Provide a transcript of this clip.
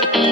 thank you